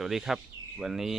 สวัสดีครับ วันนี้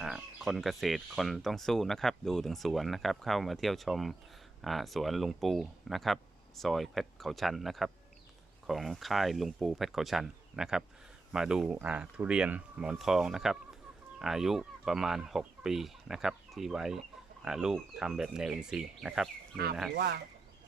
อ่าคนเกษตรคนต้องสู้นะครับ ดูถึงสวนนะครับ เข้ามาเที่ยวชมอ่าสวนลุงปูนะครับ ซอยเพชรเขาชันนะครับ ของค่ายลุงปูเพชรเขาชันนะครับ มาดูอ่าทุเรียนหมอนทองนะครับ อายุประมาณ 6 ปีนะครับ ที่ไว้อ่าลูกทำแบบแนวอินทรีย์นะครับนี่นะฮะว่า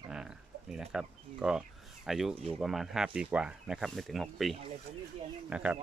อ่านี่นะครับก็อายุอยู่ประมาณ 5 ปีกว่านะครับ ไม่ถึง 6 ปีนะครับ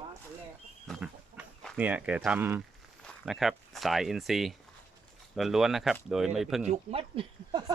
เนี่ยแกทำนะครับสายอินทรีย์ล้วนๆนะครับ โดยไม่พึ่งจุกมัด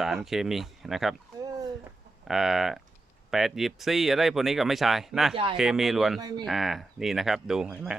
สารเคมีนะครับเอออ่าแปดหยิบซี่อะไรพวกนี้ก็ไม่ใช่นะไม่ใช่ครับเคมีล้วนไม่มีอ่านี่นะครับดูเห็นไหม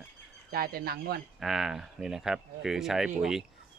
จ่ายแต่หนังนวลอ่านี่นะครับเออคือปุ๋ยใช้อินทรีย์ปุ๋ย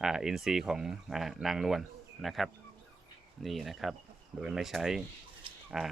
อ่าอินทรีย์ของอ่านางนวลนะครับ นี่นะครับโดยไม่ใช้อ่า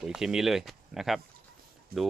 ปุ๋ยเคมีเลยนะครับ ดู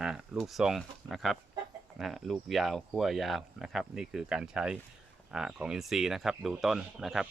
อ่าลูกทรงนะครับ นะฮะลูกยาวขั้วยาวนะครับ นี่คือการใช้อ่าของอินทรีย์นะครับ ดูต้นนะครับ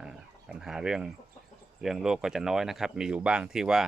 อ่าปัญหาเรื่องเรื่องโรคก็จะน้อยนะครับ มีอยู่บ้างที่ว่า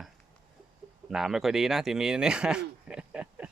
หนาไม่ค่อยดีนะที่มีเนี่ย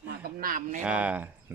มากับน้ำเนี่ยอ่า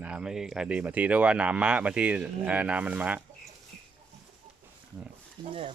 น้ำไม่ค่อยดีบางทีเรียกว่าน้ำมะบางทีอืมเอ่อน้ำมันมะเนี่ย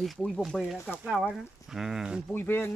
มีปุ๋ยผมไปแล้วกับข้าวนะอืมมีปุ๋ยเพียง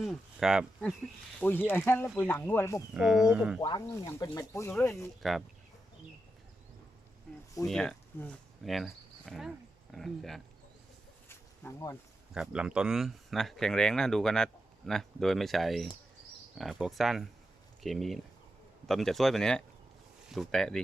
ครับ ปุ๋ยเฮียนั้นแล้วปุ๋ยหนังนวลแล้วผมโป้อืม ผมกวางอย่างเป็นเม็ดปุ๋ยอยู่เลยครับ ปุ๋ยเนี่ยอืมเนี่ยนะอ่าอ่าอืมจะหนังนวลครับลำต้นนะแข็งแรงนะดูกันนะนะโดยไม่ใช้อ่าพวกสั้นเคมีนะต้นมันจะช่วยแบบนี้นะดูแตะดี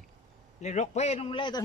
เลยรกเป้น้ำเลยตอน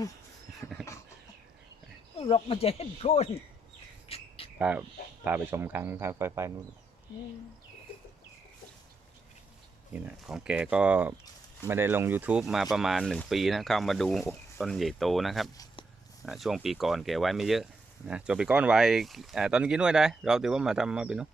รกมันจะเห็นโคน พาพาไปชมครั้งครั้งไฟไฟนู่นนี่นะของแกก็ไม่ได้ลง YouTube มาประมาณหนึ่งปีนะเข้ามาดูโอ้ต้นใหญ่โตนะครับอ่าช่วงปีก่อนแกไว้ไม่เยอะนะช่วงปีก่อนไว้อ่าตอนกินด้วยได้ เราถือว่ามาทำมาเป็นเนาะ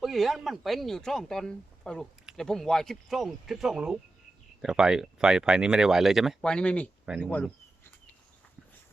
ปุ๋ยเฮียนมันเป็นอยู่ช่องตอนไปดูแต่ผมวายชิบช่องชิบช่องลูกแต่ไฟไฟไฟนี้ไม่ได้ไหวเลยใช่ไหมวายนี่ไม่มีไฟนี้ว่าลูก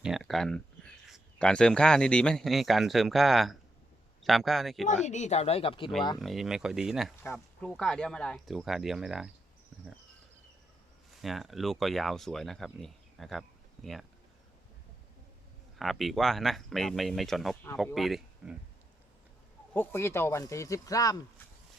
เนี่ยการ การเสริมค่านี่ดีไหมนี่การเสริมค่าสามค่านี่คิดไม่ว่าดีแต่าใดกับคิดไม่ว่าไม่ไม่ค่อยดีนะครับครูค่าเดียวไม่ได้ดูค่าเดียวไม่ได้นะครับเนี่ยลูกก็ยาวสวยนะครับนี่นะครับ เนี่ยห้าปีกว่านะไม่ไม่ไม่ชนหกหกปีดิอืมหกปีต่อวันที่สิบสาม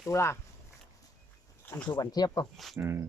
ตุลาอันคือวันเทียบก็อืม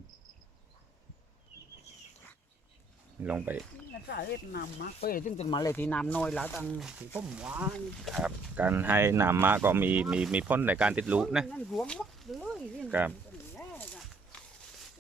ลงไปนั่นสาเหตุน้ำมากเป้ซึ่งเป็นมาเลยที่น้ำน้อยแล้วตั้งที่ผมว่านี่ครับการให้น้ำมาก็มีมีมีพ้นในการติดลูกนะนั่นรวมหมดเลยนี่ครับเป็นแรกอะ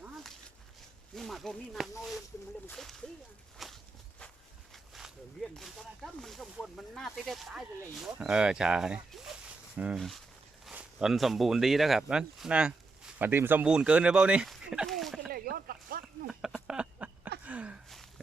นะนี่มาตรงนี้น้ำน้อยมันเป็นมันเริ่มติดที่อะเดี๋ยวเรียนเป็นตอนนั้นมันสมควรมันน่าติดได้ตายไปเลยเนาะเออใช่อืมต้นสมบูรณ์ดีนะครับนั่นนะมาทีมนสมบูรณ์เกินเลยเปล่านี่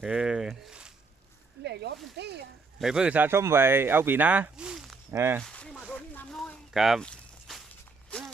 โอ้จะเลยยอดหลักลักนู่นเออเลยยอดเป็นที่อะในพืชสะสมไว้เอาปีหน้าเออนี่มาตรงนี้น้ำน้อยครับนะ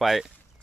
ไป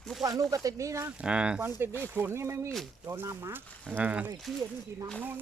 ลูกวางลูกก็ติดดีนะอ่าวันติดดีส่วนนี้ไม่มีโดนน้ำหมาอ่า อะไรที่นี่ที่น้ำน้อย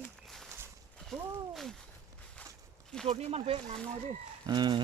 โอ้ยที่ส่วนนี้มันเป็นน้ำน้อยดิอืม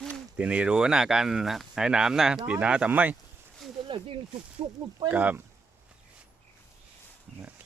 อืม ทีนี้รู้นะการให้น้ำนะปีหน้าทำไม มันจะเลยดินจุกจุกๆลูกเป็นครับ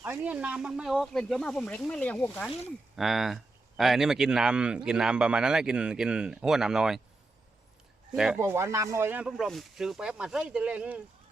ไอ้เนี่ยน้ำมันไม่ออกเป็นเจ้ามาผมเล็กไม่เลี้ยงห่วงกันนี่มันอ่าเอันนี้มากินน้ำกินน้ำประมาณนั้นแหละกินกินหัวน้ำน้อย แต่เนี่ยบอกว่าน้ำน้อยนะผมรอมซื้อแป๊บมาใส่แต่เล็ง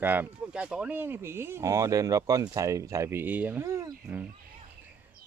ครับผมจ่ายต่อนี่นี่ผีอ๋อเดินรอบก้อนใช้ใช้พีอีใช่ไหมอืมอืม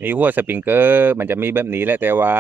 นี่หัวสปริงเกอร์มันจะมีแบบนี้แหละแต่ว่า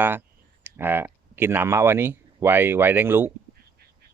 อ่ากินน้ำมาวันนี้ไวไวเร่งรู้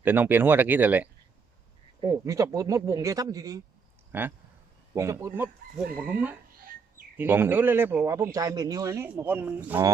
แต่ต้องเปลี่ยนหัวตะกี้แต่แหละ โอ้นี่จะเปิดหมดวงเดียวทำทีนี้วงจะเปิดหมดวงของผมนะ ทีวนี้งมันเดินเลยๆเพราะว่าผมจ่ายเม็ดนิ้วอันนี้บางคนมันอ๋อ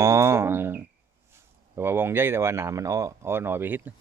เออแต่ว่าวงใหญ่แต่ว่าน้ำมันอ้ออ้อน้อยไปฮิตนะ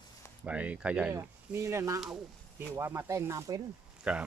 ใบขยายลูกนี่แหละนาเอาที่ว่ามาแต่งน้ำเป็นครับ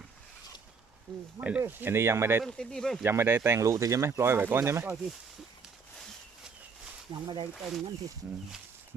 อืมอันมัอันนี้ยังไม่ได้ เป็นติดดีไป ยังไม่ได้แต่งลูกทีใช่ไหมปล่อยไว้ก่อนใช่ไหมปล่อยทียังไม่ได้แต่งนั่นทีอืม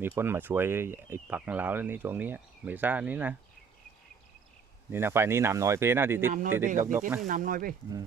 มีคนมาช่วยไอ้ปักของเราแล้วนี่ช่วงนี้เมซ่านี้นะนี่นะไฟนี้น้ำน้อยเพนะติดติดน้ำน้อยติดไปติดกับดกติดๆนะนี่น้ำน้อยไปอืม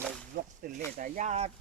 เลยยก ติดเลยแต่ญาติ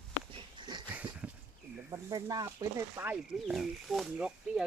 มันเป็นหน้าเป็นให้ตายพี่โกนรกเตี้ย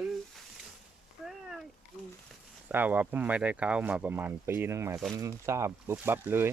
ทราบว่าผมไม่ได้เข้ามาประมาณปีนึงหมาต้นทราบปุ๊บปั๊บเลย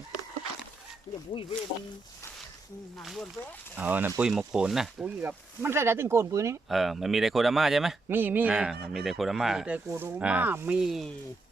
อย่าปุ้ยเว้ยมันอืมหนังล้วนเว้ยเอานั่นปุ้ยมกโคนนะปุ้ยกับมันใส่ได้ถึงโคนปุ้ยนี่เออมันมีไดโคดามาใช่ไหมมีมีอ่ามันมีไดโคดามามีแต่กูดูอ่ามามี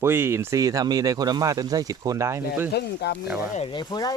ปุ้ยอินทรีถ้ามีไดโคดามาต้นไส้จิตโคนได้ไหมปุ้ยถึงกับมีแต่ว่าอะไรเพื่อได้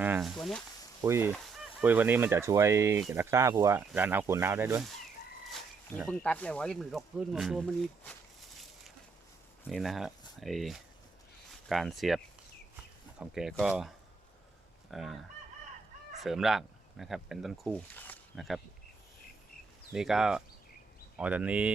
อ่าตัวเนี้ยปุ้ย ปุ้ยวันนี้มันจะช่วยรักษาพวกร้านเอาขนหนาวได้ด้วยมีเพิ่งตัดเลยไว้มันรกขึ้นมาอืมตัวมันนี่นี่นะฮะไอการเสียบของแกก็อ่าเสริมรากนะครับ เป็นต้นคู่นะครับ นี่ก็อ๋อตอนนี้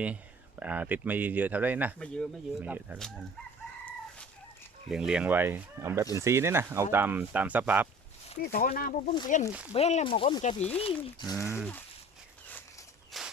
อ่าติดไม่เยอะเท่าไรนะไม่เยอะไม่เยอะไม่ครับเยอะเท่าไรนะเลี้ยงเลี้ยงไว้เอาแบบเป็นซีนี่นะเอาตามตามสภาพ นี่ถอยน้ำพวกเพิ่งเปลี่ยนเบนเลยหมอกมันจะผีอืม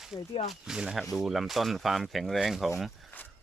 เลยเดียวนี่นะครับดูลำต้นความแข็งแรงของ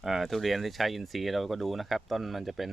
อาทุเรียนที่ใช้อินทรีย์เราก็ดูนะครับ ต้นมันจะเป็น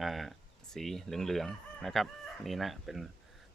อ่าสีเหลืองๆนะครับ นี่นะเป็น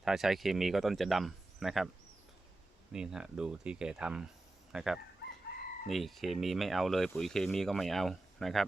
ถ้าใช้เคมีก็ต้นจะดำนะครับ นี่นะฮะดูที่แกทำนะครับ นี่เคมีไม่เอาเลยปุ๋ยเคมีก็ไม่เอานะครับ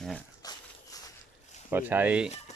นะฮะ ก็ใช้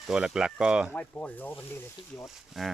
ตัวหลักๆก็เอาไว้พ่นโลพันดีเลยสุดยอดอ่า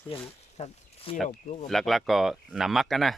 เที่ยงนะครับนี่เราปลูกหลักๆก็น้ำมักกันนะ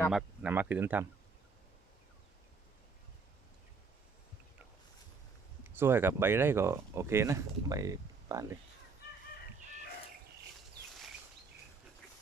ครับน้ำมักน้ำมักคือต้นทำสวยกับใบไรก็โอเคนะใบปานเลย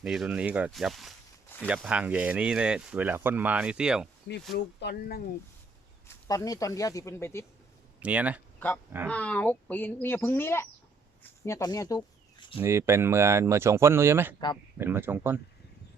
นี่รุ่นนี้ก็ยับยับห่างแย่นี้เลยเวลาคนมานี่เที่ยวนี่ปลูกตอนนั่งตอนนี้ตอนเดียวที่เป็นใบติดเนี่ยนะ ครับอ่า ห้าหกปีเนี่ยเพึ่งนี้แหละ เนี่ยตอนเนี้ยทุก นี่เป็นเมื่อเมื่อชงพ้นนู้นใช่ไหมครับ เป็นเมื่อชงพ้น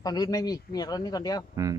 ตอนอื่นไม่มีเนี่ยตอนนี้ตอนเดียวอืม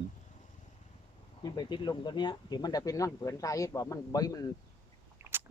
นี่ใบติดลงตอนเนี้ยที่มันจะเป็นร่างเผือนสาเหตุว่ามันใบมัน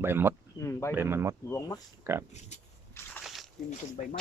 ใบมด อืมใบใบมันมดหลวงมัดครับ นี่มันเป็นใบไม้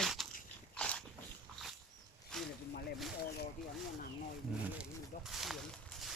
นี่แหละเป็นมาเลยมันโอโลที่อันนี้นางน้อยมันเลยมันดอกเสียง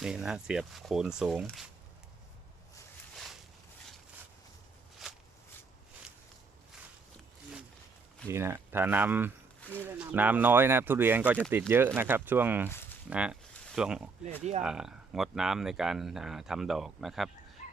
นี่นะเสียบโคนสูง อืม นี่นะถ้าน้ำนี่แหละน้ำน้อยนะครับทุเรียนก็จะติดเยอะนะครับช่วงนะช่วงเนี่ยที่อ่างดน้ำในการอ่าทำดอกนะครับ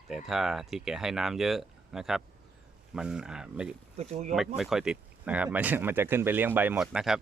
แต่ถ้าที่แกให้น้ำเยอะนะครับ มันอ่าไม่ประตูยอไม่ดหมดไม่ค่อยติดนะครับ มันจะมันจะขึ้นไปเลี้ยงใบหมดนะครับ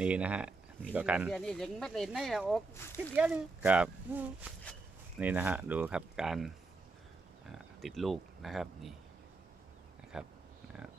นี่นะฮะนี่ก็กันเดี๋ยวนี่ยังไม่เล่นในออกทิศเดียวนี่กับอืมนี่นะฮะดูครับการอ่าติดลูกนะครับนี่นะครับนะครับ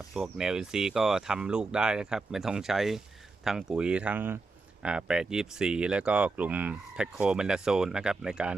ครับพวกแนวอินทรีย์ก็ทำลูกได้นะครับ ไม่ต้องใช้ทั้งปุ๋ยทั้งแปดยี่สี่แล้วก็กลุ่มแพคโคเบนดาโซนนะครับในการ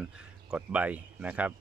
กดใบนะครับ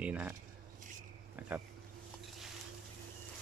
นี่นะฮะนะครับ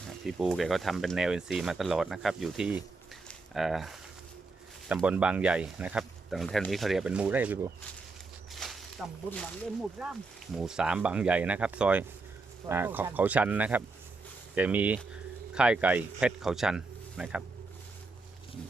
นะพี่ปูแกก็ทำเป็นแนว NC มาตลอดนะครับ อยู่ที่อ่าตำบลบางใหญ่นะครับตรงแท่นนี้เขาเรียกเป็นหมู่ได้พี่ปูตำบุญมันเลยหมุดร่หมู่สามบางใหญ่นะครับ ซอยำอาเขาเขาเขาชันนะครับแกมี ค่ายไก่เพชรเขาชันนะครับอืม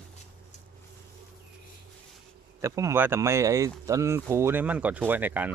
แต่ผมว่าทำไมไอ้ต้นผูนี่มันก็ช่วยในการ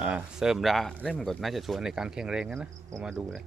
อ่าเสริมระได้มันก็น่าจะช่วยในการแข็งแรงนะนะผมมาดูเลย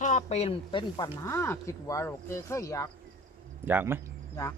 ถ้าเป็นเป็นปัญหาคิดว่าเราแกเคยอยากอยากไหมอยาก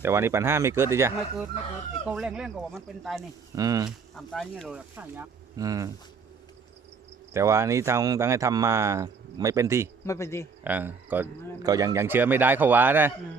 แต่วันนี้ปัญหาไม่เกิดดิจ้ะไม่เกิดไม่เกิดที่เขาเร่งเร่งก็ว่ามันเป็นตายนี่อืมทำตายนี่เราอยากถ้าอยากอืมแต่ว่าอันนี้ทางตั้งให้ทำมา ไม่เป็นที่ไม่เป็นดีเออก็ก็ยังยังเชื่อไม่ได้เขาว่านะ อืม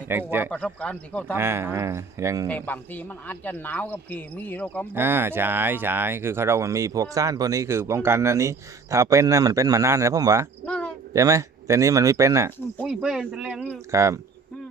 ยัแต่งเขาว่าประสบการณ์ที่เขาทำอ่ามาอ่ายังแต่บางทีมันอาจจะหนาวกับขี่มีเราก็บอกอ่าใช่ใช่คือเขาเรามันมีพวกซ่านพวกนี้คือป้องกันอันนี้ ถ้าเป็นนะมันเป็นมานานแล้วผมว่านั่นแหละใช่ไหมแต่นี้มันไม่เป็นอะปุ้ยเป็นแต่แรงครับ อืม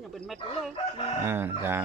อย่าเป็นเม็ดเลยอืม อ่าใช่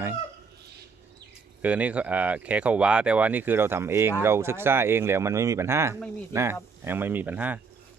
คือนี่อ่าแค่เขาว่าแต่ว่านี่คือเราทำเองใช่เราใช่ศึกษาเองแล้วมันไม่มีปัญหา มันไม่มีที่นะ ครับยังไม่มีปัญหา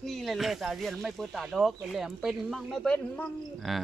นี่เลยเลยตาเรียนไม่เปิดตาดอกแต่แหลมเป็นมั่งไม่เป็นมั่งอ่า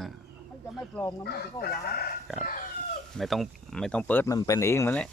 มันจะไม่ปลอมกันมันจะก็หวานไม่ต้องไม่ต้องเปิดมันเป็นเองมันแหละ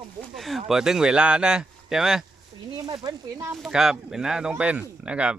สมบูรณ์เปิดถึงเวลานะใช่ไหมปีนี้ไม่เป็นปีหน้ามันต้องครับ เป็นหน้าต้องเป็นนะครับ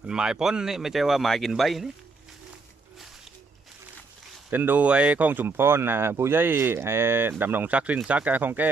มันหมายพ้นนี่ไม่ใช่ว่าหมายกินใบนี่เป็นดูไอ้ของชุมพรนะผู้ใหญ่ไอ้ดำรงซักดิ์สินซักดิ์ไอ้ของแก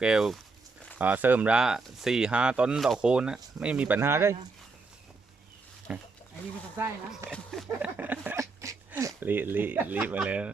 แกว อ่าเสริมละสี่ห้าต้นต่อโคนนะไม่มีปัญหาเลยไอ้นี่ไม่ต้องใช่นะรีรีรีไปแล้ว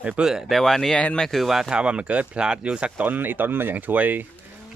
ไอ้เพื่อแต่ว่านี้เห็นไหมคือว่าถ้าว่ามันเกิดพลาดอยู่สักต้นไอ้ต้นมันยังช่วย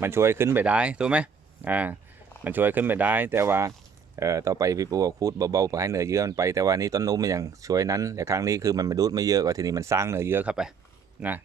มันช่วยขึ้นไปได้ถูกไหมอ่า มันช่วยขึ้นไปได้ แต่ว่า เอ่อต่อไปพี่ปูก็คูดเบาๆไปให้เนื้อเยื่อมันไปแต่ว่านี้ต้นนู้นมันยังช่วยนั้น แต่ครั้งนี้คือมันมาดูดไม่เยอะกว่าทีนี้มันสร้างเนื้อเยื่อเข้าไปนะ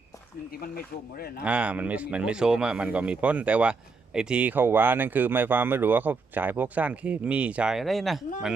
ที่มันไม่ชุ่มเลยนะอ่ามันไม่มันไม่โซมอะมันก็มีพ้นแต่ว่าไอ้ที่เขาว่านั่นคือไม่ฟ้าไม่รู้ว่าเขาฉายพวกสร้างเคมีฉายอะไรนะมัน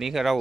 นี่คือเรา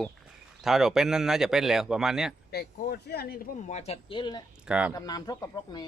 ถ้าเราเป็นนั่นน่าจะเป็นแล้วประมาณเนี้ยแต่โคเสียนี่ผมว่าชัดเจนแล้วครับกำนำพรกกับพรกนี่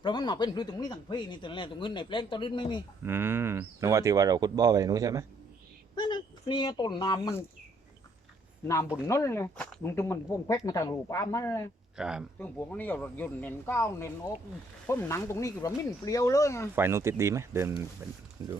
เพราะมันมาเป็นพืชตรงนี้ทั้งพี่นี่ตรงแรกตรงนี้ในแปลงตอนนี้ไม่มี อืมนึกว่าที่ว่าเราขุดบ่อไปนู้นใช่ไหม นั่นน่ะนี่ต้นน้ำมันน้ำบนนั่นเลยมันถึงมันพ่วงแควกมาทางรูปอามันเลยครับซึ่งพวกนี้เอารถยนต์เน้นก้าวเน้นอกพ่นหนังตรงนี้คือว่ามิ้นเปรี้ยวเลยไงไฟนู้นติดดีไหมเดินเป็นดู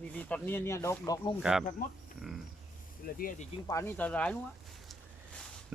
นี่นี่ตอนนี้เนี่ยดอกดอกนุ่มครับแบบมดอืมเลยที่จริงป่านนี่จะร้ายนู้น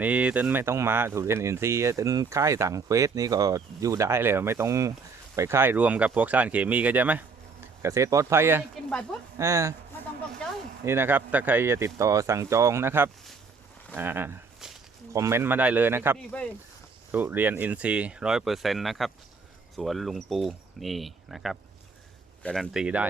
นี่ตึนไม่ต้องมาถูเรียนอินทรีย์ตึนค่ายต่างเฟสนี่ก็อยู่ได้เลยไม่ต้องไปค่ายรวมกับพวกสารเคมีก็ใช่ไหม เกษตรปลอดภัยอะกินใบพุทธอ่าไม่ต้องตกใจนี่นะครับ ถ้าใครจะติดต่อสั่งจองนะครับอ่าคอมเมนต์มาได้เลยนะครับดีไปทุเรียนอินทรีย์ร้อยเปอร์เซ็นต์นะครับ สวนลุงปูนี่นะครับ การันตีได้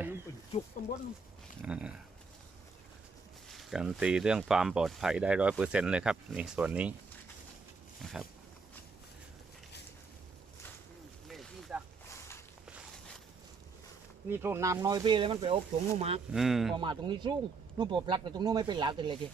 จุกตำบลอ่าการันตีเรื่องความปลอดภัยได้ร้อยเปอร์เซ็นต์เลยครับ นี่ส่วนนี้นะครับ เลยที่จะ นี่โคลนน้ำน้อยพี่เลยมันไปอบถุงนู้นมาอืม พอมาตรงนี้สูงนู้นปวดพลัดไปตรงนู้นไม่เป็นหลักกันเลยที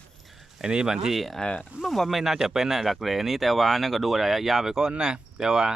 อันนี้บางที่เอ่อมันว่าไม่น่าจะเป็นนะหลักแหล่นี้แต่ว่านั่นก็ดูระยะยาวไปก่อนนะแต่ว่า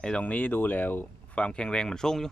ไอ้ตรงนี้ดูแล้วความแข็งแรงมันสูงอยู่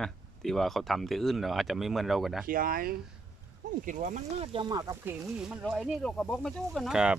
นะที่ว่าเขาทำที่อื่นเราอาจจะไม่เหมือนเราก็ได้ใช่ผมคิดว่ามันน่าจะมากับเคมีมันเราไอ้นี่เราก็บอกไม่ถูกกันนะครับ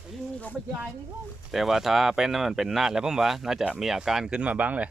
ไอ้นี่เราไม่ใช่นี่ก็แต่ว่าถ้าเป็นนั้นมันเป็นหน้าแล้วผมว่าน่าจะมีอาการขึ้นมาบ้างเลย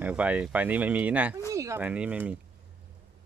เออไฟไฟนี้ไม่มีนะไม่มีครับไฟนี้ไม่มี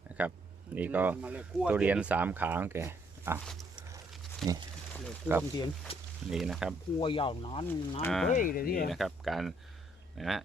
นะครับ นี่ก็มาเลยคั่วทุเรียนสามขาของแกเลยครัคั่วบเทียนนี่นะครับคั่วยาวนานนานอ่าเฮ้ยเดี๋ยวนี้นี่นะครับ การนะฮะ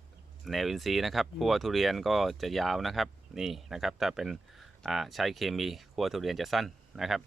แนวอินทรีย์นะครับขั้วทุเรียนก็จะยาวนะครับ นี่นะครับ ถ้าเป็นอ่าใช้เคมีขั้วทุเรียนจะสั้นนะครับ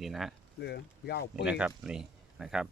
นี่นะฮะเหลือยาวนี่นะครับนี่นะครับ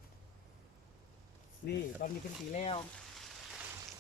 นี่ตอนนี้เป็นปีแล้ว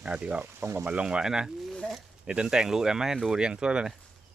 อาที่ก็ต้องกับมันลงไว้นะและในต้นแต่งรู้แล้วไหมดูเรียงช่วยไปเลย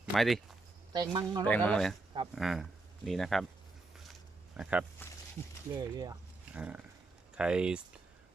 ไม้ดิแต่งมังเนาะแต่งมาเลยครับอ่านี่นะครับนะครับเลยเลยอะอ่าใคร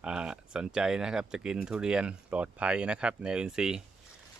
อ่าสนใจนะครับจะกินทุเรียนปลอดภัยนะครับแนวอินทรีย์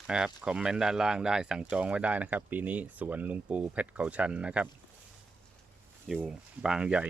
นะครับคอมเมนต์ด้านล่างได้สั่งจองไว้ได้นะครับ ปีนี้สวนลุงปูเพชรเขาชันนะครับ อยู่บางใหญ่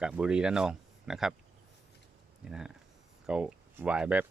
กะบุรีระนองนะครับนี่นะฮะเขาหวายแบบ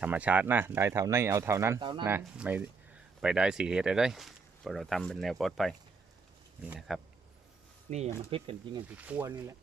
ธรรมชาตินะ ได้เท่าไหนเอาเท่านั้นนะ ไม่ไปได้สีเหตุอะไรเพราะเราทำเป็นแนวปลอดภัยนี่นะครับ นี่มันพิษกันจริงกันที่คั่วนี่แหละ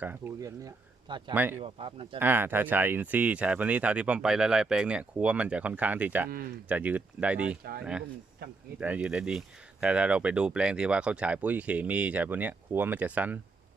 ครับทุเรียนเนี่ยถ้าจากไม่ที่ว่าปั๊บนะจะอ่าถ้าชายอินซี่ชายพวกนี้เท่าที่ผมไปไล่ๆแปลงเนี่ยครัวมันจะค่อนข้างที่จะอืมจะยืดได้ดีใช่นะผมสังเกตจะยืดได้ดี แต่ถ้าเราไปดูแปลงที่ว่าเขาฉายปุ๋ยเคมีฉายพวกเนี้ยครัวมันจะสั้น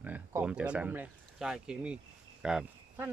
นะคกรัอวงมันเตืจะอนสั้นผมเลยใช่เคมีครับท่าน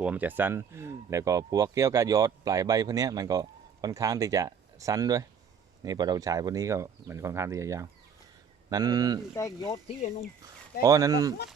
ครัวมันจะสั้น อืม แล้วก็พวกเกี่ยวกับยอดปลายใบพวกเนี้ยมันก็ค่อนข้างที่จะสั้นด้วย นี่พอเราฉายพวกนี้ก็มันค่อนข้างที่จะยาว นั้น แตกยอดที่ไอ้นุ่มแตกอ๋อนั้นมัด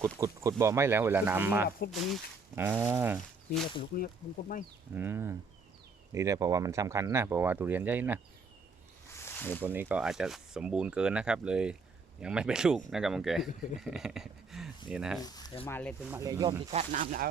ขุดขุดขุดบ่อไม่แล้วเวลาน้ำมาขุดตรงนี้อ๋อนี่แหละลูกเนี่ยมันขุดไม่อืมนี่แหละเพราะว่ามันสำคัญนะเพราะว่าทุเรียนใหญ่นะนี่พวกนี้ก็อาจจะสมบูรณ์เกินนะครับ เลย ยังไม่เป็นลูกนะครับมังแกนี่นะฮะเดี๋ยวมาเลยเป็นมาเลยยอดที่คัดน้ำแล้ว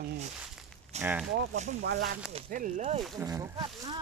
อ่าบอกว่าผมว่าลานเปิดเส้นเลยผมอ่าเขาคัดน้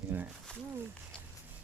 นี่นะำอืม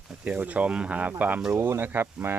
มาเที่ยวชมหาความรู้นะครับ มา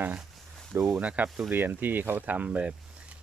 ดูนะครับ ทุเรียนที่เขาทำแบบ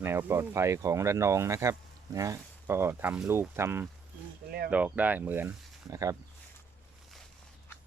แนวปลอดภัยของระนองนะครับนะก็ทำลูกทำอืมไปแล้วดอกได้เหมือนนะครับ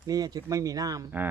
นี่จุดไม่มีน้อ่า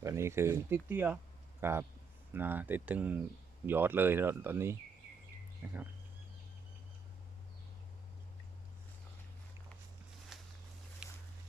ตัวนี้ำคือติดเตี้ยครับ นะติดตึงยอดเลยตอนตอนนี้นะครับ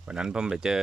วันนั้นผมไปเจอ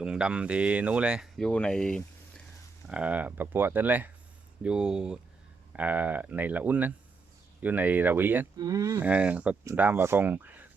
ลุงดำที่นู้นเลยอยู่ในอ่าปักปัวเต้นเลยอยู่อ่าในละอุ่นนั้นอยู่ในระวีนั้นอืมเออก็ตามว่าคง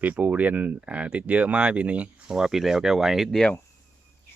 ปีปูเรียนอ่าติดเยอะมากปีนี้เพราะว่าปีแล้วแกไหวนิดเดียว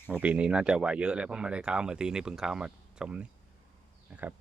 ว่าปีนี้น่าจะไหวเยอะแล้วเพราะไม่ได้ข้าวมาทีนี่เพิ่งข้าวมาชมนี่ นะครับ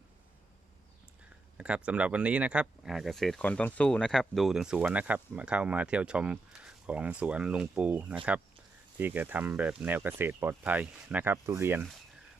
นะครับสำหรับวันนี้นะครับอ่าเกษตรคนต้องสู้นะครับ ดูถึงสวนนะครับมาเข้ามาเที่ยวชมของสวนลุงปูนะครับ ที่จะทำแบบแนวเกษตรปลอดภัยนะครับ ทุเรียน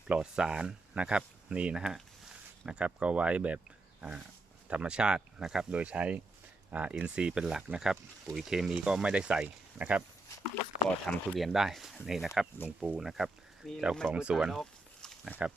ปลอดสารนะครับนี่นะฮะนะครับก็ไว้แบบอ่าธรรมชาตินะครับ โดยใช้อ่าอินทรีย์เป็นหลักนะครับ ปุ๋ยเคมีก็ไม่ได้ใส่นะครับ ก็ทำทุเรียนได้นี่นะครับลุงปูนะครับ เจ้าของสวนนะครับ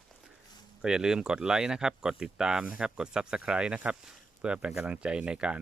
ก็อย่าลืมกดไลค์นะครับ กดติดตามนะครับ กด Subscribe นะครับ เพื่อเป็นกำลังใจในการ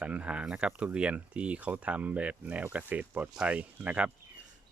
สรรหานะครับ ทุเรียนที่เขาทำแบบแนวเกษตรปลอดภัยนะครับ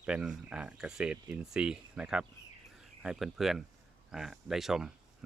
เป็นเกษตรอินทรีย์นะครับ ให้เพื่อนๆได้ชม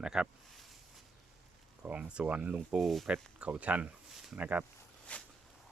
นะครับ ของสวนลุงปูเพชรเขาชันนะครับ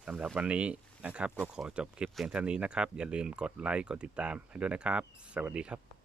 สำหรับวันนี้นะครับ ก็ขอจบคลิปเพียงเท่านี้นะครับ อย่าลืมกดไลค์กดติดตามให้ด้วยนะครับ สวัสดีครับ